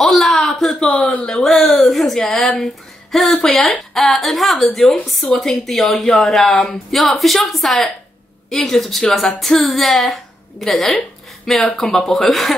Hola people! Wow. Um, ehm, hej på er! Uh, I den här videon så tänkte jag göra, ehm, jag försökte så här, egentligen typ skulle vara så här 10 grejer, men jag kom bara på 7. uh,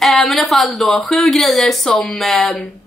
eh, men i alla fall då 7 grejer som um,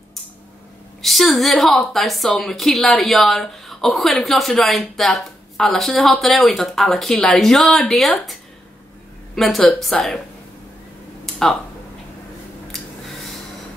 tjejer hatar som killar gör och självklart så drar jag inte att alla tjejer hatar det och inte att alla killar gör det. Men typ så här. ja.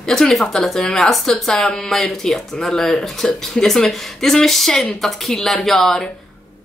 Jag tror ni fattar lite hur jag menar, alltså typ så här majoriteten eller typ det som är, det som är känt att killar gör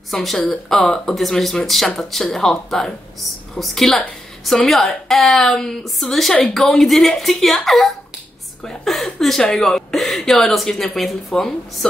som tjejer, och det som är, känt att tjejer hatar hos killar som de gör. Um, så vi kör igång direkt tycker jag. Skojar. Vi kör igång. Jag har då skrivit ner på min telefon, så,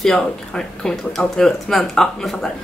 för jag har kommit ihåg allt jag vet men ja, ni fattar.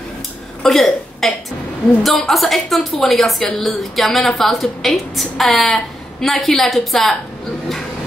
Okej, ett. De, alltså ettan och tvåan är ganska lika, men i alla fall typ ett. Eh, när killar typ såhär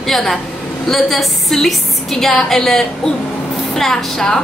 jag vet inte, lite sliskiga eller ofräscha.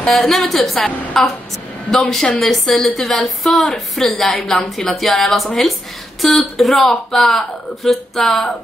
Uh, nej men typ så här, att de känner sig lite väl för fria ibland till att göra vad som helst. Typ rapa, prutta.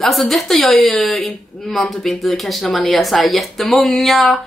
Alltså detta gör ju man typ inte kanske när man är så här jättemånga.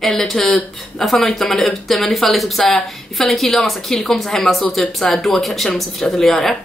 Eller typ, jag fan inte om man är ute men ifall det är typ så här, ifall en kille har massa killkompisar hemma så typ så här, då känner man sig fri till att göra det.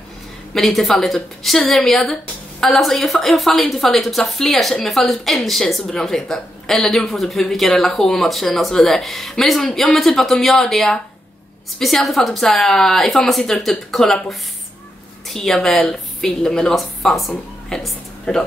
Men inte ifall det är typ tjejer med. Alltså, alltså jag faller inte ifall det är typ så fler tjejer, men ifall det är typ en tjej så bryr de sig inte. Eller det beror på typ hur, vilken relation de har till tjejerna och så vidare. Men liksom, ja men typ att de gör det, speciellt ifall typ så här, äh, ifall man sitter och typ kollar på tv eller film eller vad fan som helst. Pardon.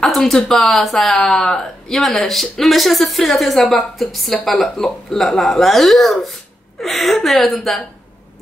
Att de typ bara såhär, jag vet inte, men känner sig fria till att bara typ släppa la, la, la, la, la. Nej jag vet inte.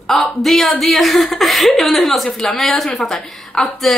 Ja det, det, jag vet inte hur man ska förklara men jag tror ni fattar. Att eh,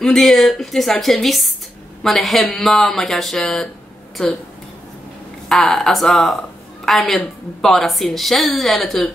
men det, det är såhär, okej okay, visst, man är hemma, man kanske typ är, alltså, är med bara sin tjej eller typ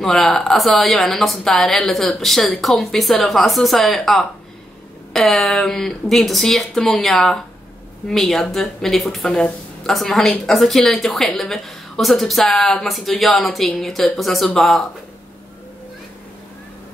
några, alltså jag vet inte, något sånt där eller typ tjejkompis eller vad fan, alltså såhär, ja. Um, det är inte så jättemånga med, men det är fortfarande, alltså, man, han är inte, alltså är inte själv. Och så typ såhär att man sitter och gör någonting typ och sen så bara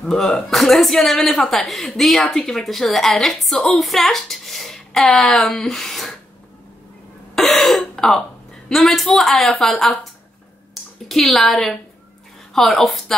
jag nej men ni fattar. Det jag tycker faktiskt tjejer är rätt så ofräscht. Um, ja. Nummer två är i alla fall att killar har ofta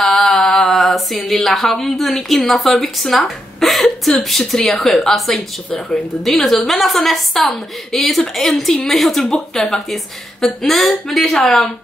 sin lilla hand innanför byxorna. typ 23-7, alltså inte 24-7, inte dygnet ut, men alltså nästan. Det är typ en timme jag tror bort där faktiskt. Men, nej, men det är såhär... Um,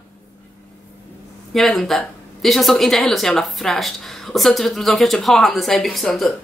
jag vet inte. Det känns inte heller så jävla fräscht. Och sen typ de kanske typ har handen så i byxan typ.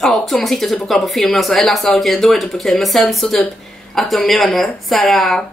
Ja och så man sitter typ och kollar på filmer och så, eller alltså okej okay, då är det typ okej okay. men sen så typ att de, jag vet inte, såhär äh,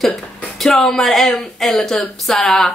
typ kramar en eller typ såhär äh,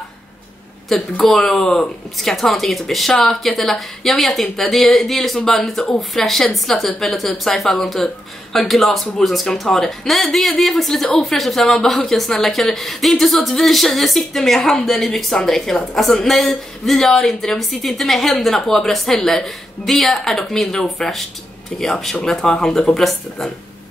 typ går och ska ta någonting typ i köket eller jag vet inte, det är, det är liksom bara en lite ofräsch känsla typ eller typ såhär ifall de typ har glas på bordet så ska de ta det. Nej det, det är faktiskt lite ofräscht typ man bara okej okay, snälla kan du... Det är inte så att vi tjejer sitter med handen i byxan direkt hela tiden. Alltså nej, vi gör inte det och vi sitter inte med händerna på bröst heller. Det är dock mindre ofräscht tycker jag personligen att ha handen på bröstet än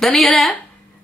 där nere.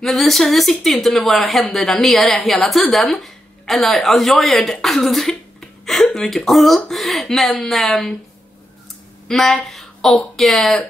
Men vi tjejer sitter inte med våra händer där nere hela tiden. Eller alltså jag gör det aldrig. det är mycket Men eh, nej och eh,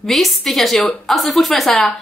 visst det kanske är alltså fortfarande så här.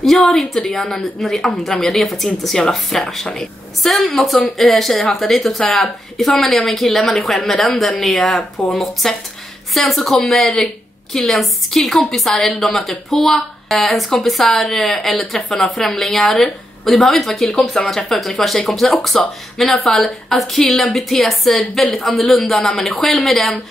Gör inte det när, ni, när det är andra med, det är faktiskt inte så jävla fräscht hörni. Sen något som eh, tjejer hatar det är typ såhär ifall man är med en kille, man är själv med den, den är på något sätt. Sen så kommer killens killkompisar eller de möter på eh, ens kompisar eh, eller träffar några främlingar och det behöver inte vara killkompisar man träffar utan det kan vara tjejkompisar också. Men i alla fall att killen beter sig väldigt annorlunda när man är själv med den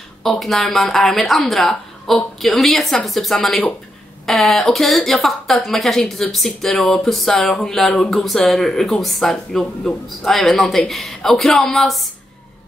och när man är med andra. Och om vi ger till exempel typ så man är ihop. Eh, Okej, okay, jag fattar att man kanske inte typ sitter och pussar och hånglar och gosar, gosar, go, gos, ja, jag vet någonting. Och kramas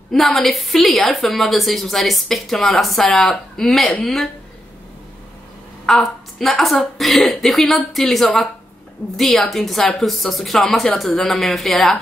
när man är fler för man visar ju som så här respekt för varandra, alltså så här men att, nej alltså det är skillnad till liksom att det att inte så här pussas och kramas hela tiden när man är med flera.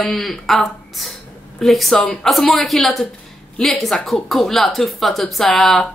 Um, att liksom, alltså många killar typ leker så här coola, tuffa, typ så här.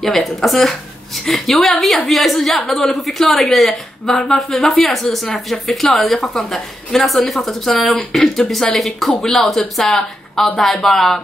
Jag vet inte, alltså Jo jag vet men jag är så jävla dålig på att förklara grejer. Var, varför, varför gör jag sådana här försök förklara? Jag fattar inte. Men alltså ni fattar typ såhär när de typ så här leker coola och typ såhär, ja det här är bara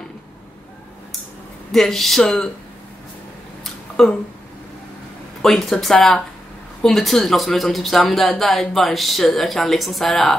det är en tjej mm. Och inte typ såhär hon betyder något som utan typ såhär men det där är bara en tjej jag kan liksom såhär äh.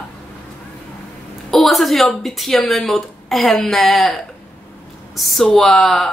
oavsett hur jag beter mig mot henne så äh,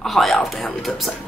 har jag alltid henne typ såhär.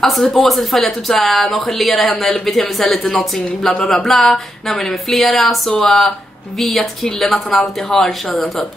Alltså typ oavsett ifall jag typ såhär nonchalerar henne eller beter mig såhär lite någonting bla bla bla bla när man är med flera så äh, vet killen att han alltid har tjejen typ.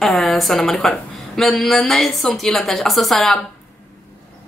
Eh, sen när man är själv. Men nej sånt gillar jag inte. Alltså såhär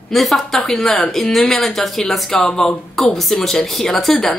ni fattar skillnaden. Nu menar inte jag att killen ska vara gosig mot tjejen hela tiden.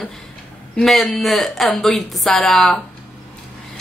Men ändå inte så här äh,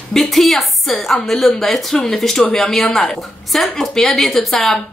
bete sig annorlunda. Jag tror ni förstår hur jag menar. Sen något mer, det är typ så här äh,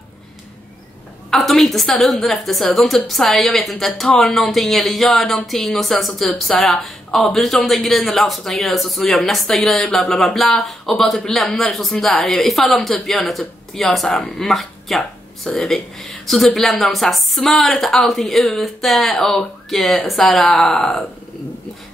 att de inte städar undan efter sig. De typ så här, jag vet inte, tar någonting eller gör någonting och sen så typ så här äh, avbryter de den grejen eller avslutar den grejen så, så gör de nästa grej bla bla bla bla och bara typ lämnar det så som det är. Ifall de typ gör, typ, gör så här macka säger vi. Så typ lämnar de så här smöret och allting ute och eh, så här, eh,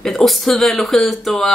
vet, osthyvel och skit och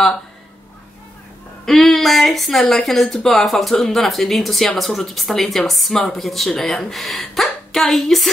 mm, nej snälla kan ni typ bara i alla fall ta undan efter det är inte så jävla svårt att typ ställa in ett jävla smörpaket i kylen igen. Tack guys!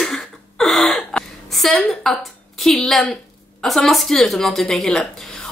Sen att killen, alltså man skriver typ någonting till en kille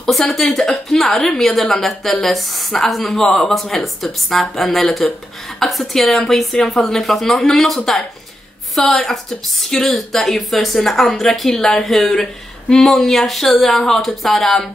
och sen att den inte öppnar meddelandet eller alltså vad, vad som helst, typ snappen eller typ acceptera den på Instagram för att ni pratar något, något sånt där. För att typ skryta inför sina andra killar hur många tjejer han har typ såhär um,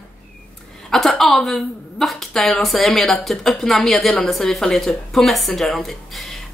att han avvaktar eller vad man säger med att typ öppna meddelanden så ifall det är typ på messenger eller någonting.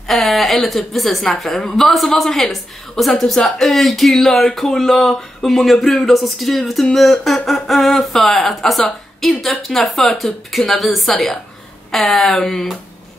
Eh, eller typ precis snapchat, vad, alltså, vad som helst. Och sen typ såhär, ey killar kolla hur många brudar som skriver till mig. Uh, uh, uh, för att alltså inte öppna för att typ kunna visa det. Um,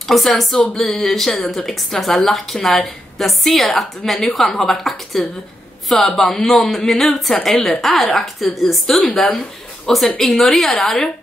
och sen så blir tjejen typ extra så lack när den ser att människan har varit aktiv för bara någon minut sen eller är aktiv i stunden och sen ignorerar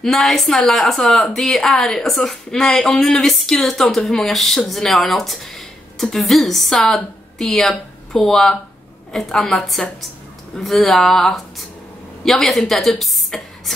Nej snälla, alltså det är, alltså nej om ni nu vill skryta om typ hur många tjejer ni har något, typ visa det på ett annat sätt via att, jag vet inte, typ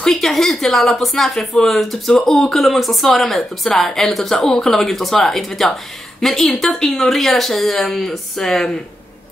skicka hit till alla på snapchat för typ så åh kolla hur många som svarar mig, typ sådär, eller typ såhär åh kolla vad gult de svarar, inte vet jag. Men inte att ignorera tjejens eh,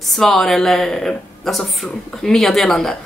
svar eller alltså meddelande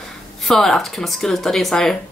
för att kunna skryta, det är så här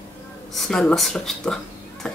snälla sluta. Tack.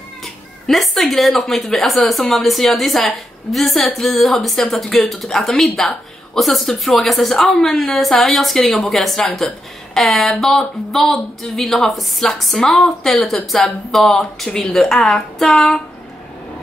Nästa grej, något man inte, alltså, som man blir så göra, det är så här, vi säger att vi har bestämt att gå ut och typ äta middag och sen så typ frågar sig så ja ah, men så här, jag ska ringa och boka restaurang typ. Eh, vad, vad vill du ha för slags mat eller typ så här, vart vill du äta?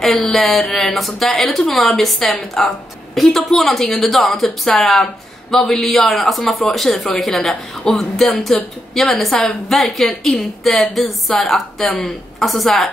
Eller något sånt där. Eller typ om man har bestämt att hitta på någonting under dagen typ så här äh, vad vill du göra? Alltså man frågar, tjejen frågar killen det och den typ, jag vet inte, så här, verkligen inte visar att den, alltså så här,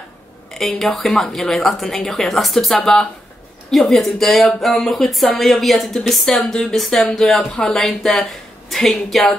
engagemang eller att den engagerar Alltså typ såhär bara Jag vet inte, jag, ja, men skitsamma, jag vet inte, bestäm du, bestäm du, jag pallar inte tänka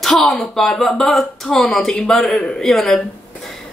ta något bara, bara, bara ta någonting, bara, jag vet inte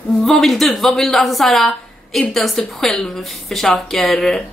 Vad vill du? Vad vill du? Alltså såhär, inte ens typ själv försöker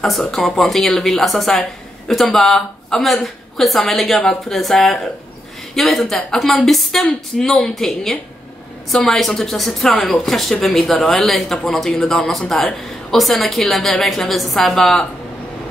Alltså komma på någonting eller vill, alltså såhär Utan bara, ja men skitsamma jag lägger över allt på dig såhär Jag vet inte, att man bestämt någonting som man liksom typ så sett fram emot, kanske typ en middag då eller hitta på någonting under dagen och sånt där. Och sen när killen verkligen visar så här bara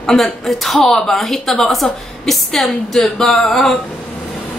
ja men ta bara, hitta bara, alltså bestäm du bara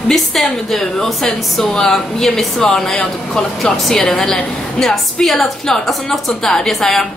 Bestäm du och sen så eh, ge mig svar när jag har kollat klart serien eller när jag har spelat klart, alltså något sånt där. Det är så här. Eh,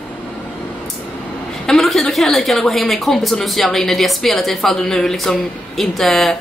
ja men okej då kan jag lika gärna gå och hänga med en kompis om du är så jävla inne i det spelet ifall du nu liksom inte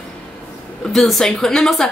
visar en Nej men alltså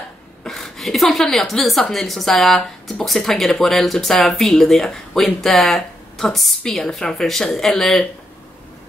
ifall planerar att visa att ni liksom såhär, eh, typ också är taggade på det eller typ såhär vill det och inte ta ett spel framför en tjej eller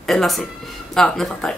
eller alltså, ja ni fattar.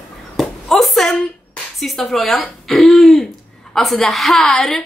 Och sen sista frågan. alltså det här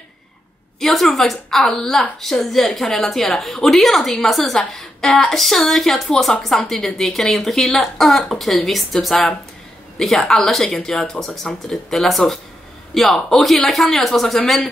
jag tror faktiskt alla tjejer kan relatera och det är någonting man säger såhär eh, tjejer kan göra två saker samtidigt, det kan inte killar. Uh, ah, Okej okay, visst typ såhär det kan, alla tjejer kan inte göra två saker samtidigt eller alltså ja och killar kan göra två saker men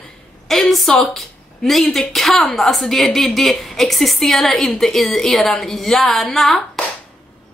en sak ni inte kan, alltså det, det, det existerar inte i eran hjärna.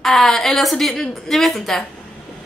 Äh, eller alltså det, jag vet inte.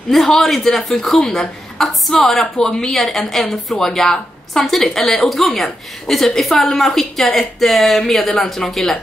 Ni har inte den funktionen att svara på mer än en fråga samtidigt, eller åt gången. Det är typ ifall man skickar ett eh, meddelande till någon kille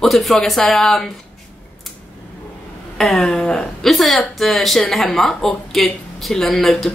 och typ frågar så här. Ehm, eh, um, uh, vi säger att uh, tjejen är hemma och uh, killen är ute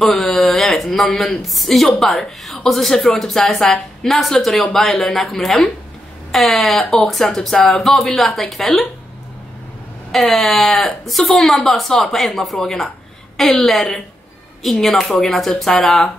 och, jag vet inte, någon men, s- jobbar. Och så säger frågan typ så här, så här, när slutar du jobba eller när kommer du hem? Och sen typ så här, vad vill du äta ikväll? Så får man bara svar på en av frågorna. Eller ingen av frågorna, typ så här. Äh,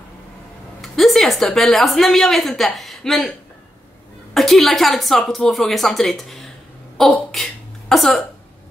vi ses typ, eller alltså nej men jag vet inte. Men killar kan inte svara på två frågor samtidigt. Och alltså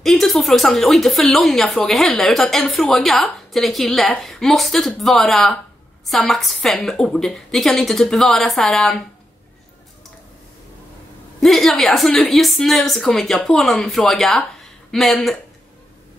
inte två frågor samtidigt och inte för långa frågor heller utan en fråga till en kille måste typ vara så här, max fem ord. Det kan inte typ vara så här. Äh, nej jag vet, alltså nu, just nu så kommer inte jag på någon fråga men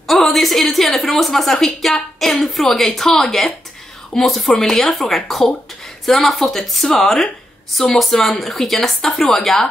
åh, det är så irriterande för då måste man så här, skicka en fråga i taget och måste formulera frågan kort. Sen när man fått ett svar så måste man skicka nästa fråga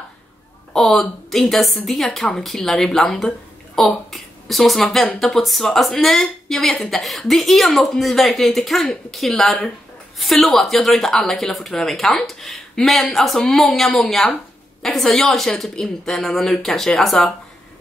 och inte ens det kan killar ibland. Och så måste man vänta på ett svar. Alltså nej, jag vet inte. Det är något ni verkligen inte kan killar. Förlåt, jag drar inte alla killar fortfarande över en kant. Men alltså många, många. Jag kan säga jag känner typ inte en enda nu kanske, alltså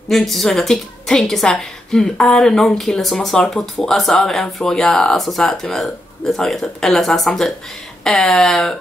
det är inte så att jag tänker så här, hm, är det någon kille som har svarat på två, alltså över en fråga alltså så här till mig i taget typ, eller så här samtidigt. Eh,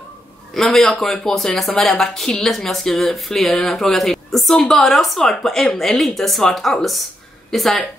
men vad jag kommer på så är det nästan varenda kille som jag skriver fler än en fråga till som bara har svarat på en eller inte svarat alls. Det är så här,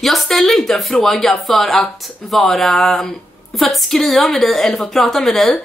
jag ställer inte en fråga för att vara, för att skriva med dig eller för att prata med dig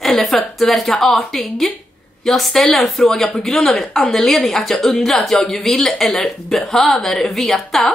eller för att verka artig. Jag ställer en fråga på grund av en anledning att jag undrar att jag vill eller behöver veta.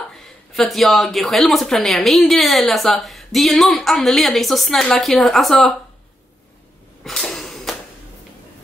För att jag själv måste planera min grej eller alltså, det är ju någon anledning så snälla killar, alltså.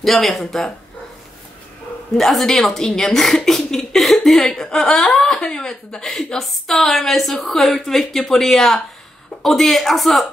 Jag vet inte. Alltså det är något ingen... det är, ah, jag vet inte. Jag stör mig så sjukt mycket på det. Och det är alltså...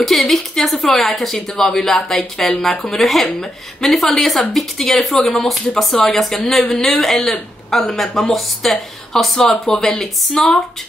Okej, viktigaste frågan är kanske inte vad vill du äta ikväll, när kommer du hem? Men ifall det är så här viktigare frågor man måste typ ha svar ganska nu, nu eller allmänt man måste ha svar på väldigt snart.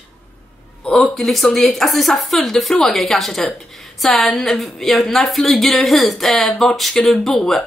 Och liksom det är, alltså det är så här följdfrågor kanske typ. Så här, jag vet, när flyger du hit? Eh, vart ska du bo? Uh,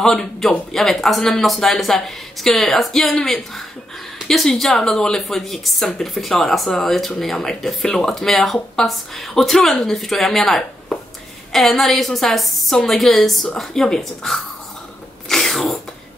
har du jobb? Jag vet, alltså nej, men något sånt där. Eller så här, ska du, alltså, jag, nej, men, jag är så jävla dålig på att ge exempel förklara. Alltså, jag tror ni har märkt det, förlåt. Men jag hoppas och tror ändå att ni förstår vad jag menar. Eh, när det är som så här, såna grejer så, jag vet inte.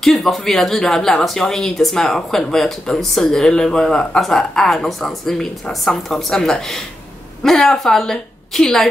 Gud vad förvirrad video det här blev, alltså jag hänger inte ens med själv vad jag typ än säger eller vad jag alltså, är någonstans i min så här, samtalsämne. Men i alla fall, killar,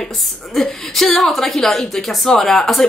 tjejer hatar när killar inte kan svara alltså,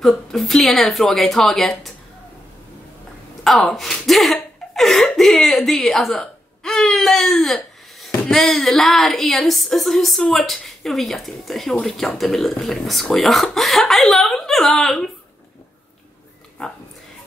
på fler än en fråga i taget. Ja, det, det är alltså! Nej, lär er! Alltså, hur svårt? Jag vet inte, jag orkar inte med livet längre, jag skojar. I love life! Ja.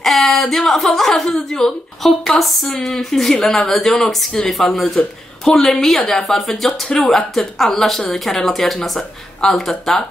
Eh, det var i alla fall den här videon. Hoppas ni gillar den här videon och skriv ifall ni typ håller med i alla fall för jag tror att typ alla tjejer kan relatera till nästan allt detta.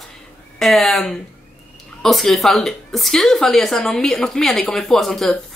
Eh, och skriv ifall, skriv ifall det är något mer ni kommer på som typ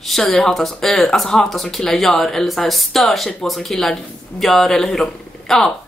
tjejer hatar, som- eh, alltså hatar som killar gör eller så här stör sig på som killar gör eller hur de, ja.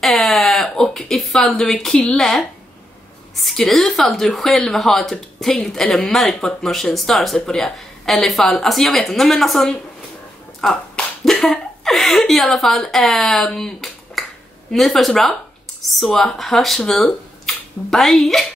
Eh, och ifall du är kille Skriv ifall du själv har typ tänkt eller märkt på att någon tjej stör sig på det. Eller ifall, alltså jag vet inte, nej men alltså... Ja. I alla fall, ehm, ni får det så bra. Så hörs vi. Bye!